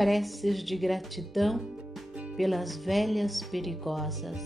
preces de gratidão pelas velhas perigosas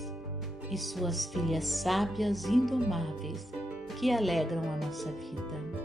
e suas filhas sábias indomáveis que alegram a nossa vida.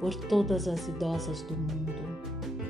Por todas as idosas do mundo,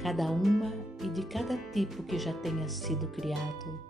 cada uma e de cada tipo que já tenha sido criado,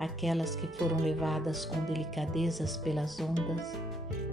aquelas que foram levadas com delicadezas pelas ondas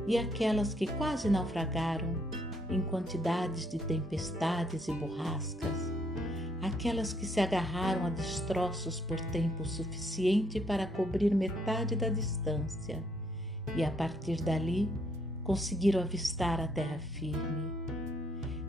e aquelas que quase naufragaram em quantidades de tempestades e borrascas, aquelas que se agarraram a destroços por tempo suficiente para cobrir metade da distância e a partir dali conseguiram avistar a terra firme.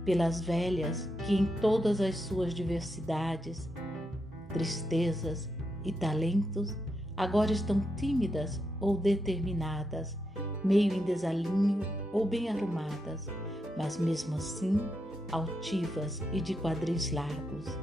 Pelas velhas que, em todas as suas diversidades, tristezas e talentos, agora estão tímidas ou determinadas, meio em desalinho ou bem arrumadas, mas mesmo assim altivas e de quadris largos,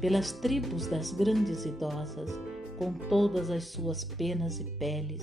pelas tribos das grandes idosas, com todas as suas penas e peles,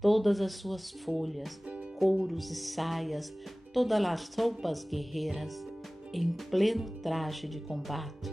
todas as suas folhas, couros e saias, todas as roupas guerreiras, em pleno traje de combate,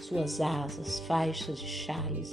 suas asas, faixas e chales,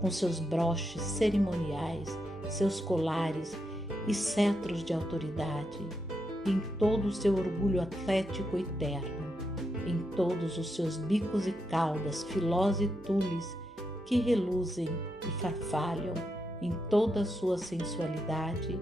com seus broches cerimoniais, seus colares e cetros de autoridade, em todo o seu orgulho atlético e terno, em todos os seus bicos e caudas, filós e tules que reluzem e farfalham em toda a sua sensualidade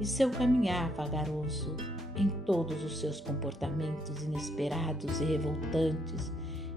e seu caminhar vagaroso, em todos os seus comportamentos inesperados e revoltantes,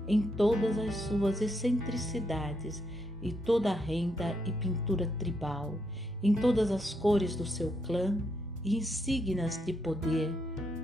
em todas as suas excentricidades e toda a renda e pintura tribal, em todas as cores do seu clã e insígnias de poder,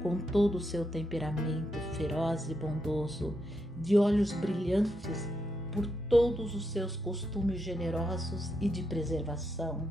com todo o seu temperamento feroz e bondoso, de olhos brilhantes por todos os seus costumes generosos e de preservação,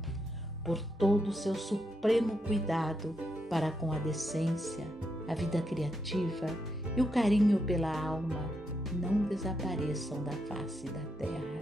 por todo o seu supremo cuidado para com a decência, a vida criativa e o carinho pela alma não desapareçam da face da terra,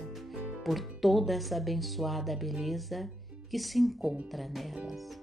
por toda essa abençoada beleza que se encontra nelas.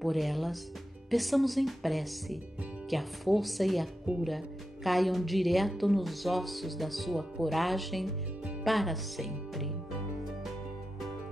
Por elas, peçamos em prece que a força e a cura caiam direto nos ossos da sua coragem para sempre.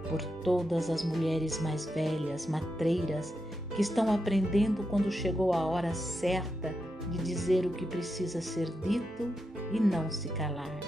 Por todas as mulheres mais velhas, matreiras, que estão aprendendo quando chegou a hora certa de dizer o que precisa ser dito e não se calar,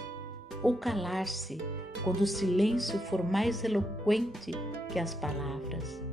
ou calar-se quando o silêncio for mais eloquente que as palavras.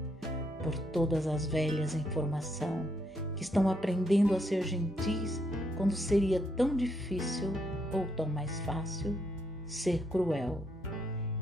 Por todas as velhas em formação que estão aprendendo a ser gentis quando seria tão difícil ou tão mais fácil ser cruel,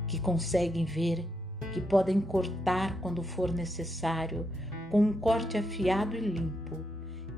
que conseguem ver que podem cortar quando for necessário com um corte afiado e limpo,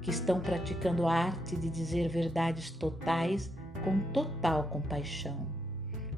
que estão praticando a arte de dizer verdades totais com total compaixão.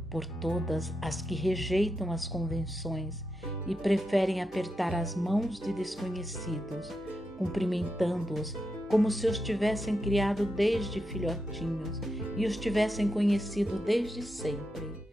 Por todas as que rejeitam as convenções e preferem apertar as mãos de desconhecidos, cumprimentando-os como se os tivessem criado desde filhotinhos e os tivessem conhecido desde sempre.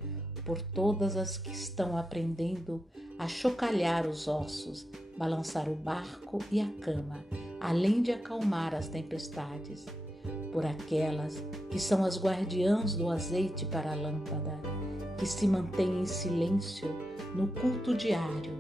Por todas as que estão aprendendo a chocalhar os ossos balançar o barco e a cama, além de acalmar as tempestades. Por aquelas que são as guardiãs do azeite para a lâmpada, que se mantêm em silêncio no culto diário.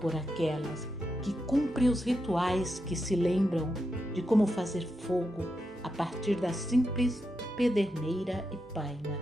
Por aquelas que cumprem os rituais que se lembram de como fazer fogo a partir da simples pederneira e paina.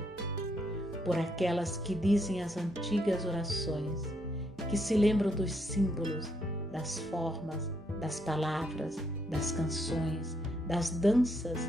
Por aquelas que dizem as antigas orações que se lembram dos símbolos, das formas, das palavras, das canções, das danças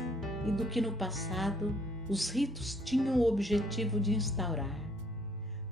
e do que no passado os ritos tinham o objetivo de instaurar.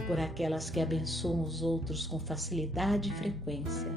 Por aquelas que abençoam os outros com facilidade e frequência,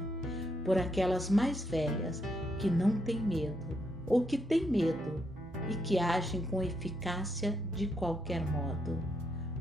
por aquelas mais velhas que não têm medo ou que têm medo e que agem com eficácia de qualquer modo,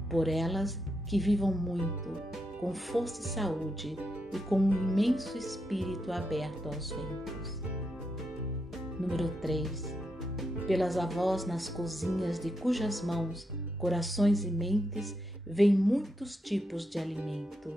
por elas que vivam muito, com força e saúde e com um imenso espírito aberto aos ventos. Número 3. Pelas avós nas cozinhas de cujas mãos, corações e mentes vêm muitos tipos de alimento: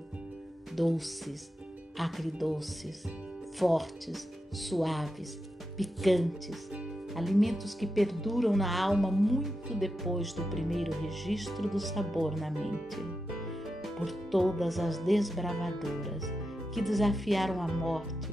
doces, acridoces, fortes, suaves, picantes, alimentos que perduram na alma muito depois do primeiro registro do sabor na mente. Por todas as desbravadoras que desafiaram a morte,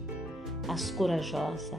as corajosas,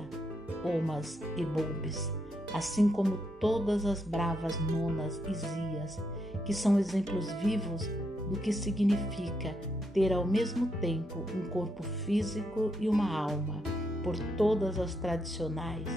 Omas e Bobes, assim como todas as bravas nonas e zias, que são exemplos vivos do que significa ter ao mesmo tempo um corpo físico e uma alma, por todas as tradicionais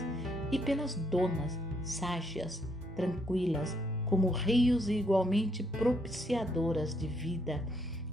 e pelas donas ságias, tranquilas, como rios e igualmente propiciadoras de vida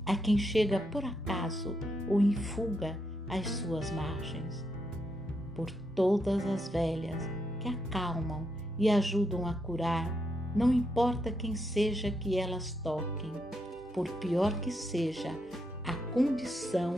a quem chega por acaso ou em fuga às suas margens. Por todas as velhas que acalmam e ajudam a curar, não importa quem seja que elas toquem, por pior que seja a condição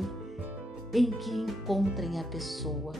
em que encontrem a pessoa.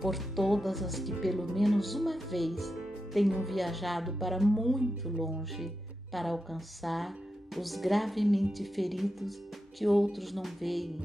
Por todas as que pelo menos uma vez tenham viajado para muito longe para alcançar os gravemente feridos que outros não veem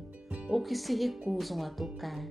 ou que se recusam a tocar,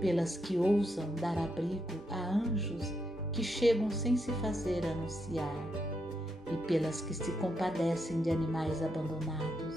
pelas que ousam dar abrigo a anjos que chegam sem se fazer anunciar, e pelas que se compadecem de animais abandonados,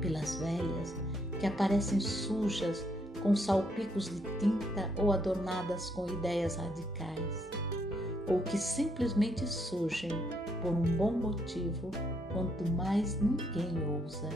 pelas velhas que aparecem sujas com salpicos de tinta ou adornadas com ideias radicais, ou que simplesmente surgem por um bom motivo quanto mais ninguém ousa.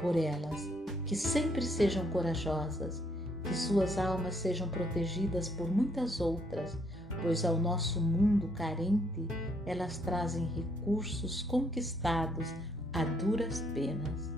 Por elas, que sempre sejam corajosas, que suas almas sejam protegidas por muitas outras, pois ao nosso mundo carente elas trazem recursos conquistados a duras penas.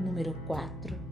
Número 4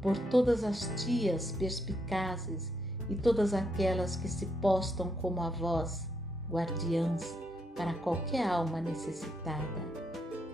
por todas as tias perspicazes e todas aquelas que se postam como avós, guardiãs para qualquer alma necessitada,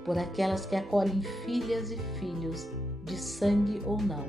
por aquelas que acolhem filhas e filhos, de sangue ou não,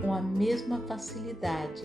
com a mesma facilidade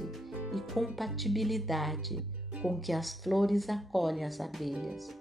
e compatibilidade com que as flores acolhem as abelhas,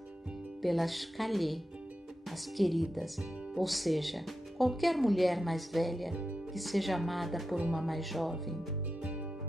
pelas calhê, as queridas, ou seja, qualquer mulher mais velha que seja amada por uma mais jovem,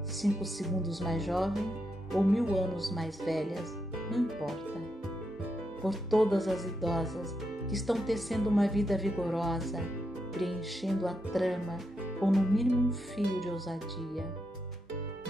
cinco segundos mais jovem ou mil anos mais velhas, não importa. Por todas as idosas que estão tecendo uma vida vigorosa, preenchendo a trama com no mínimo um fio de ousadia,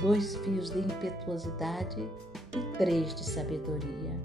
dois fios de impetuosidade e três de sabedoria.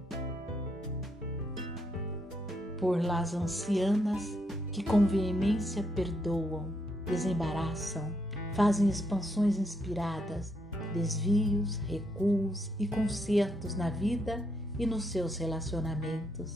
Por las ancianas que com veemência perdoam, desembaraçam, fazem expansões inspiradas, desvios, recuos e consertos na vida e nos seus relacionamentos,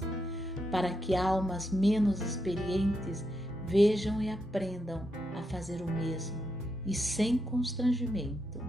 para que almas menos experientes vejam e aprendam a fazer o mesmo e sem constrangimento.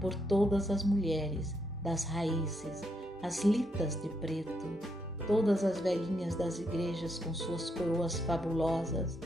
Por todas as mulheres das raízes, as litas de preto, todas as velhinhas das igrejas com suas coroas fabulosas,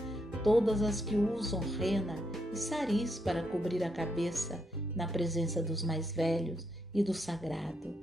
todas as que usam rena e saris para cobrir a cabeça na presença dos mais velhos e do sagrado,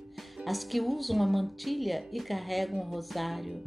as que usam a mantilha e carregam o rosário,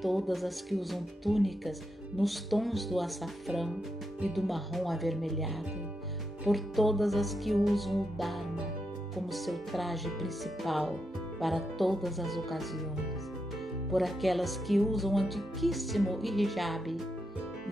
todas as que usam túnicas nos tons do açafrão e do marrom avermelhado, por todas as que usam o Dharma como seu traje principal para todas as ocasiões, por aquelas que usam o antiquíssimo hijab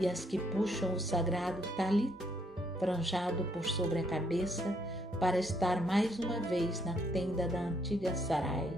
e as que puxam o sagrado talit, franjado por sobre a cabeça, para estar mais uma vez na tenda da antiga Sarai,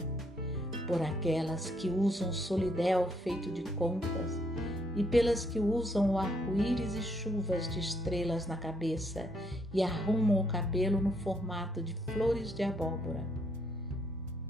por aquelas que usam solidel feito de contas, e pelas que usam o arco-íris e chuvas de estrelas na cabeça e arrumam o cabelo no formato de flores de abóbora.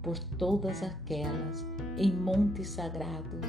Por todas aquelas em montes sagrados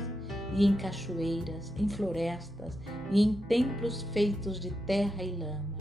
e em cachoeiras, em florestas e em templos feitos de terra e lama,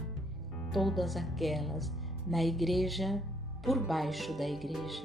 todas aquelas na igreja, por baixo da igreja,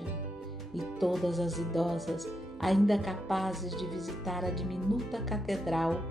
e todas as idosas ainda capazes de visitar a diminuta catedral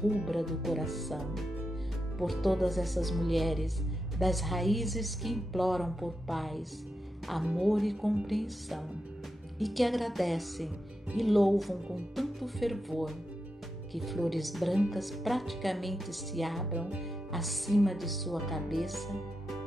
rubra do coração, por todas essas mulheres das raízes que imploram por paz, amor e compreensão, e que agradecem e louvam com tanto fervor que flores brancas praticamente se abram acima de sua cabeça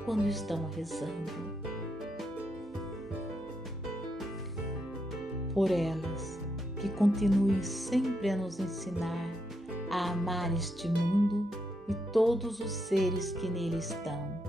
quando estão rezando. Por elas, que continuem sempre a nos ensinar a amar este mundo e todos os seres que nele estão,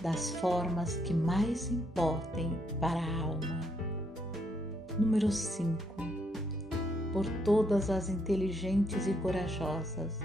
das formas que mais importem para a alma. Número 5. Por todas as inteligentes e corajosas,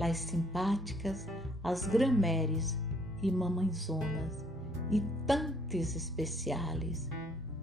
as simpáticas, as grameres e mamãezonas, e tantas especiais,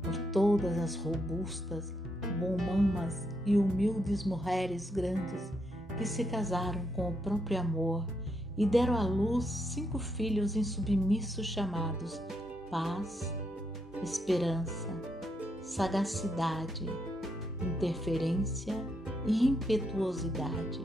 por todas as robustas, bomamas e humildes mulheres grandes que se casaram com o próprio amor e deram à luz cinco filhos insubmissos chamados paz, esperança, sagacidade, interferência e impetuosidade,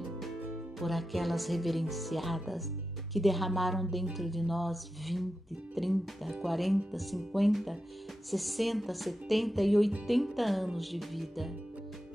por aquelas reverenciadas que derramaram dentro de nós 20, 30, 40, 50, 60, 70 e 80 anos de vida,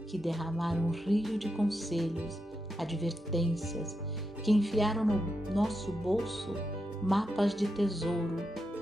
que derramaram um rio de conselhos, advertências, que enfiaram no nosso bolso mapas de tesouro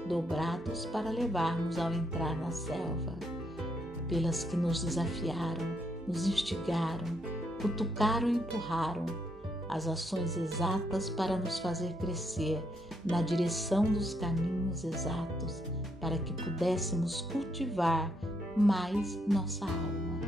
dobrados para levarmos ao entrar na selva, pelas que nos desafiaram, nos instigaram, cutucaram e empurraram as ações exatas para nos fazer crescer na direção dos caminhos exatos, para que pudéssemos cultivar mais nossa alma.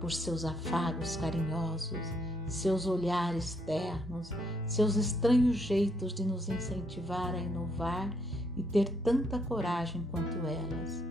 Por seus afagos carinhosos, seus olhares ternos, seus estranhos jeitos de nos incentivar a inovar e ter tanta coragem quanto elas,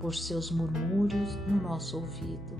por seus murmúrios no nosso ouvido.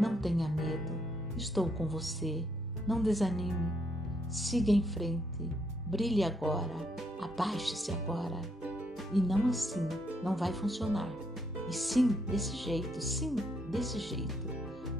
Não tenha medo, estou com você não desanime. Siga em frente. Brilhe agora. Abaixe-se agora. E não assim, não vai funcionar. E sim, desse jeito, sim, desse jeito.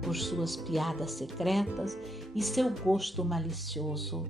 Por suas piadas secretas e seu gosto malicioso,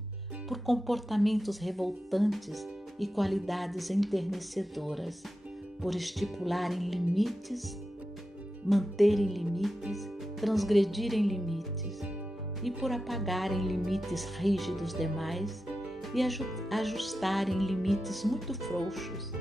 por comportamentos revoltantes e qualidades enternecedoras, por estipularem limites, manterem limites, transgredirem limites e por apagarem limites rígidos demais e ajustarem limites muito frouxos.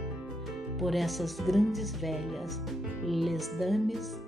Por essas grandes velhas, les dames,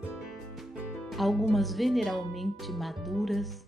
algumas veneralmente maduras,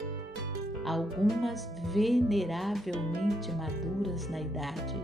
algumas veneravelmente maduras na idade,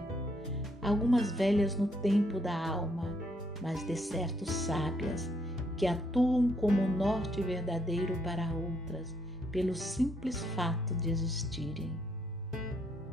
algumas velhas no tempo da alma, mas de certo sábias, que atuam como norte verdadeiro para outras pelo simples fato de existirem.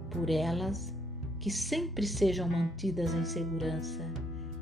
Por elas, que sempre sejam mantidas em segurança,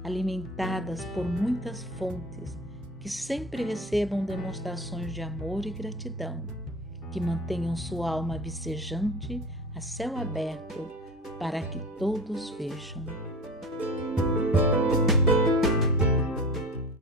alimentadas por muitas fontes, que sempre recebam demonstrações de amor e gratidão, que mantenham sua alma vicejante a céu aberto para que todos vejam.